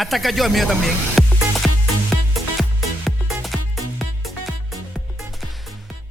Ataca yo el mío también.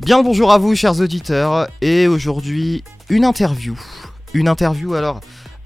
Bien le bonjour à vous chers auditeurs et aujourd'hui une interview. Une interview alors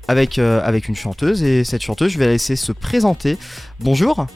avec, euh, avec une chanteuse et cette chanteuse je vais la laisser se présenter. Bonjour.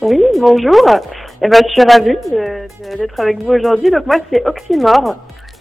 Oui, bonjour. Eh ben, je suis ravie d'être avec vous aujourd'hui. Donc moi c'est Oxymore.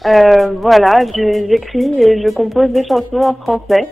Euh, voilà, j'écris et je compose des chansons en français,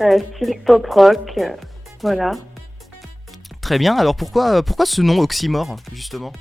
euh, style pop rock. Voilà. Très bien, alors pourquoi, euh, pourquoi ce nom Oxymore justement?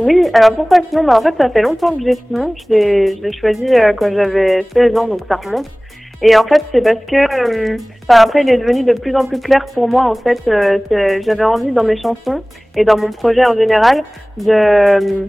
Oui, alors pourquoi ce nom? Bah, En fait, ça fait longtemps que j'ai ce nom. Je l'ai choisi euh, quand j'avais 16 ans, donc ça remonte. Et en fait, c'est parce que, euh, enfin, après, il est devenu de plus en plus clair pour moi. En fait, euh, j'avais envie dans mes chansons et dans mon projet en général de,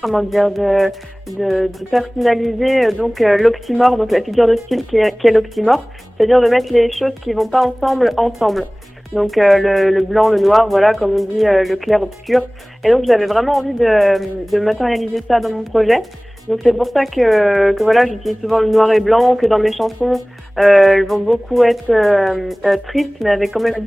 comment dire, de, de, de personnaliser euh, donc euh, l'oxymore, donc la figure de style qui est, est l'oxymore, c'est-à-dire de mettre les choses qui vont pas ensemble ensemble. Donc euh, le, le blanc, le noir, voilà, comme on dit, euh, le clair obscur. Et donc j'avais vraiment envie de, de matérialiser ça dans mon projet. Donc c'est pour ça que, que voilà, j'utilise souvent le noir et blanc, que dans mes chansons, euh, elles vont beaucoup être euh, euh, tristes, mais avec quand même une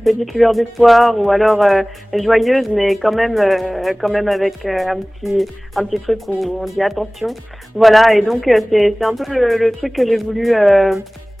petite lueur d'espoir, ou alors euh, joyeuses, mais quand même, euh, quand même avec un petit, un petit truc où on dit attention. Voilà, et donc c'est, c'est un peu le, le truc que j'ai voulu,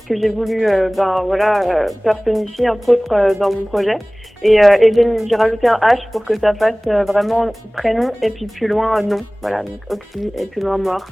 que j'ai voulu, euh, ben voilà, euh, personnifier entre autres euh, dans mon projet. Et, et j'ai, rajouté un H pour que ça fasse vraiment prénom et puis plus loin nom. Voilà, donc Oxy et plus loin mort.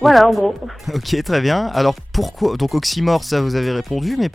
Voilà, en gros. Ok, très bien. Alors pourquoi Donc Oxymore, ça vous avez répondu, mais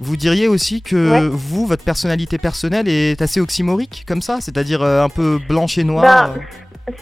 vous diriez aussi que Ouais. vous, votre personnalité personnelle est assez oxymorique comme ça, c'est-à-dire un peu blanche et noire. Bah,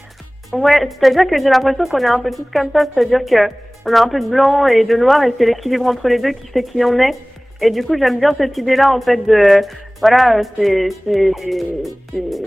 Ouais, c'est-à-dire que j'ai l'impression qu'on est un peu tous comme ça, c'est-à-dire que on a un peu de blanc et de noir et c'est l'équilibre entre les deux qui fait qui on est. Et du coup, j'aime bien cette idée-là en fait de voilà, c'est c'est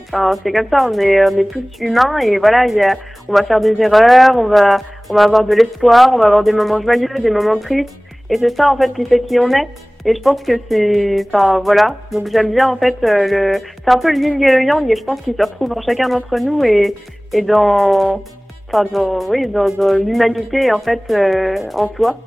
enfin c'est comme ça, on est on est tous humains et voilà, il y a on va faire des erreurs, on va on va avoir de l'espoir, on va avoir des moments joyeux, des moments tristes et c'est ça en fait qui fait qui on est. Et je pense que c'est enfin voilà, donc j'aime bien en fait euh, le c'est un peu le yin et le yang et je pense qu'il se retrouve en chacun d'entre nous et et dans, enfin dans, oui, dans, dans l'humanité en fait euh, en soi.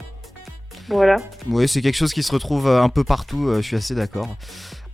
Voilà. Oui, c'est quelque chose qui se retrouve euh, un peu partout, euh, je suis assez d'accord.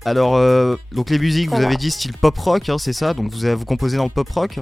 Alors, euh, donc les musiques, vous avez dit style pop rock, hein, c'est ça? Donc vous, avez, vous composez dans le pop rock?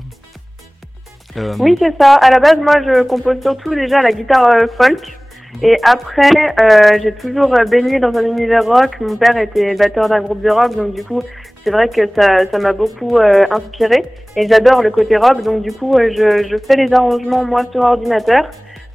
Euh, Oui, c'est ça. À la base, moi, je compose surtout déjà la guitare folk. Et après, euh, j'ai toujours baigné dans un univers rock. Mon père était batteur d'un groupe de rock, donc du coup, c'est vrai que ça, ça m'a beaucoup euh, inspiré. Et j'adore le côté rock, donc du coup, euh, je, je fais les arrangements moi sur ordinateur.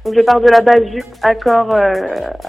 Donc je pars de la base juste accord, euh,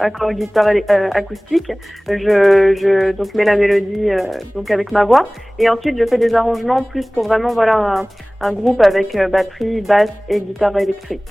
accord guitare euh, acoustique. Je, je donc mets la mélodie euh, donc avec ma voix. Et ensuite, je fais des arrangements plus pour vraiment voilà un, un groupe avec euh, batterie, basse et guitare électrique.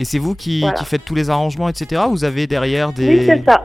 Et c'est vous qui, Voilà. qui faites tous les arrangements, etc. Vous avez derrière des... Oui, c'est ça.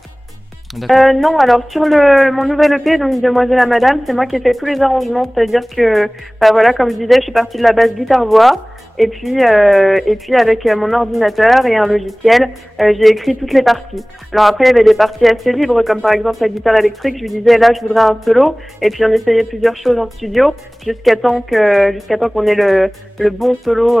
Euh, non, alors sur le mon nouvel EP, donc Demoiselle à Madame, c'est moi qui ai fait tous les arrangements, c'est-à-dire que, bah voilà, comme je disais, je suis partie de la base guitare-voix, et puis euh, et puis avec euh, mon ordinateur et un logiciel, euh, j'ai écrit toutes les parties. Alors après, il y avait des parties assez libres, comme par exemple la guitare électrique, je lui disais là, je voudrais un solo, et puis on essayait plusieurs choses en studio, jusqu'à temps que jusqu'à temps qu'on ait le le bon solo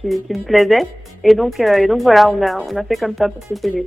qui, me plaisait. Et donc et donc voilà, on a on a fait comme ça pour ce CD.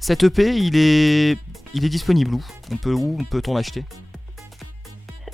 Cet EP, il est, il est disponible où? On peut où? Peut-on l'acheter?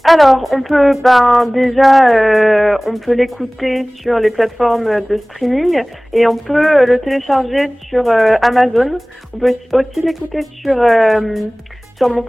Alors, on peut ben déjà euh, on peut l'écouter sur les plateformes de streaming et on peut le télécharger sur euh, Amazon. On peut aussi l'écouter sur euh, sur mon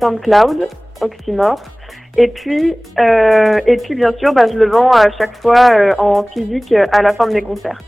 Oxymore. Et puis euh, et puis bien sûr, ben, je le vends à chaque fois en physique à la fin de mes concerts.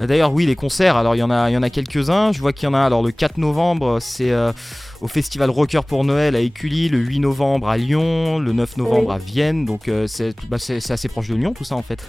Euh, D'ailleurs, oui, les concerts, alors il y en a, il y en a quelques-uns. Je vois qu'il y en a, alors le 4 novembre, c'est euh, au Festival Rocker pour Noël à Écully, le 8 novembre à Lyon, le 9 novembre Oui. à Vienne, donc euh, c'est bah, c'est- assez proche de Lyon tout ça en fait.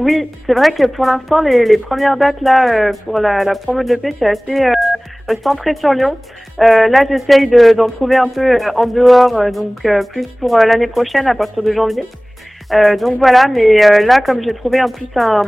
Oui, c'est vrai que pour l'instant, les, les premières dates là euh, pour la, la promo de l'EP, c'est assez centré sur Lyon. Là, j'essaye de- d'en trouver un peu en dehors, donc plus pour l'année prochaine à partir de janvier. Donc voilà, mais là, comme j'ai trouvé en plus un,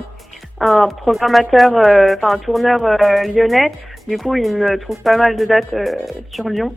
un programmateur, euh, enfin un tourneur euh, lyonnais, du coup, il me trouve pas mal de dates euh, sur Lyon.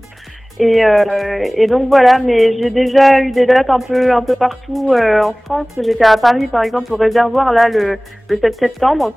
Et, euh, et donc voilà, mais j'ai déjà eu des dates un peu un peu partout euh, en France. J'étais à Paris par exemple au réservoir là le, le 7 septembre.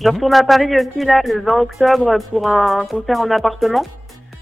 Je Mhm. retourne à Paris aussi là le 20 octobre pour un concert en appartement.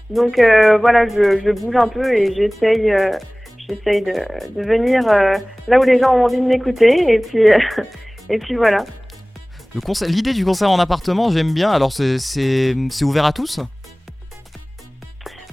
Donc euh, voilà, je, je, bouge un peu et j'essaye euh, j'essaye de, de, venir euh, là où les gens ont envie de m'écouter et puis et puis voilà. L'idée du concert en appartement, j'aime bien. Alors c'est ouvert à tous?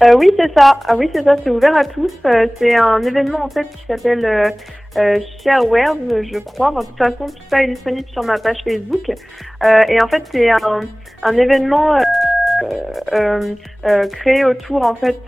Euh, oui, c'est ça. Ah oui, c'est ça. C'est ouvert à tous. Euh, c'est un événement en fait qui s'appelle euh, euh je crois. de toute façon, tout ça est disponible sur ma page Facebook. et en fait, c'est un, événement créé autour en fait,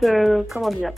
comment dire,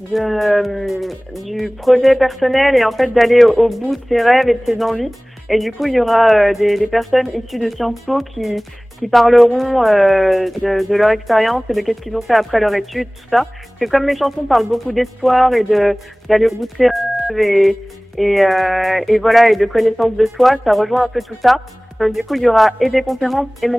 du projet personnel et en fait d'aller au, bout de ses rêves et de ses envies. Et du coup, il y aura des, des personnes issues de Sciences Po qui qui parleront euh, de, de, leur expérience et de qu'est-ce qu'ils ont fait après leur étude, tout ça. Parce que comme mes chansons parlent beaucoup d'espoir et de d'aller au bout de ses rêves et et, euh, et, voilà et de connaissance de soi, ça rejoint un peu tout ça. Donc du coup, il y aura et des conférences et mon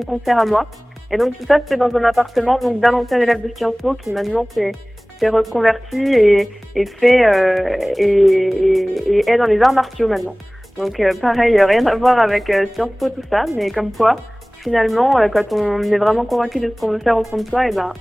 concert à moi. Et donc tout ça, c'est dans un appartement donc d'un ancien élève de Sciences Po qui maintenant s'est reconverti et, et fait euh, et, et, est dans les arts martiaux maintenant. Donc euh, pareil, rien à voir avec euh, Sciences Po tout ça, mais comme quoi finalement, euh, quand on est vraiment convaincu de ce qu'on veut faire au fond de soi, et ben,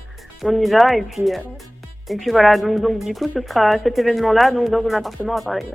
on y va. Et puis, euh, et puis voilà. Donc, donc, du coup, ce sera cet événement-là, donc dans un appartement à Paris.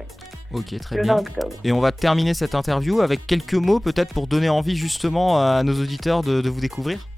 Ok, très bien. Et on va terminer cette interview avec quelques mots, peut-être pour donner envie justement à nos auditeurs de, de vous découvrir.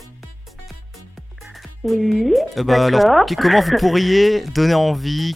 Oui. Euh, bah, alors, comment vous pourriez donner envie,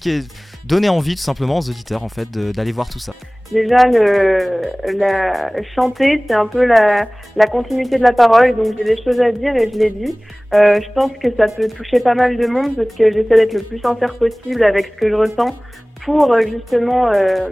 donner envie tout simplement aux auditeurs en fait d'aller voir tout ça Déjà, le, la, chanter, c'est un peu la, la, continuité de la parole, donc j'ai des choses à dire et je l'ai dit. Euh, je pense que ça peut toucher pas mal de monde parce que j'essaie d'être le plus sincère possible avec ce que je ressens pour euh, justement, euh,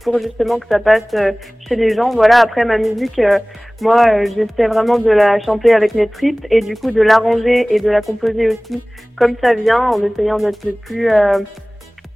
pour justement que ça passe euh, chez les gens. Voilà. Après ma musique, euh, moi, j'essaie vraiment de la chanter avec mes tripes et du coup de l'arranger et de la composer aussi comme ça vient, en essayant d'être le plus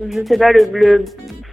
je sais pas, le, le,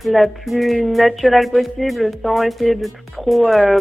la plus naturelle possible sans essayer de trop. Euh,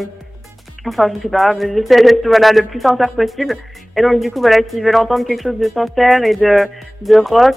enfin, je sais pas, j'essaie d'être voilà, le plus sincère possible. Et donc, du coup, voilà, s'ils veulent entendre quelque chose de sincère et de, de rock,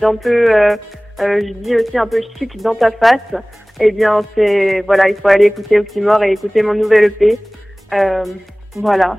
d'un peu. Euh, euh, je dis aussi un peu chic dans ta face, eh bien, c'est. Voilà, il faut aller écouter Oxymore et écouter mon nouvel EP. Voilà.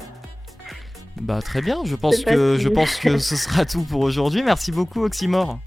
Bah très bien, je pense que je pense que ce sera tout pour aujourd'hui. Merci beaucoup Oxymore.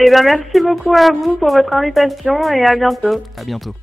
Eh ben, merci beaucoup à vous pour votre invitation et à bientôt. À bientôt.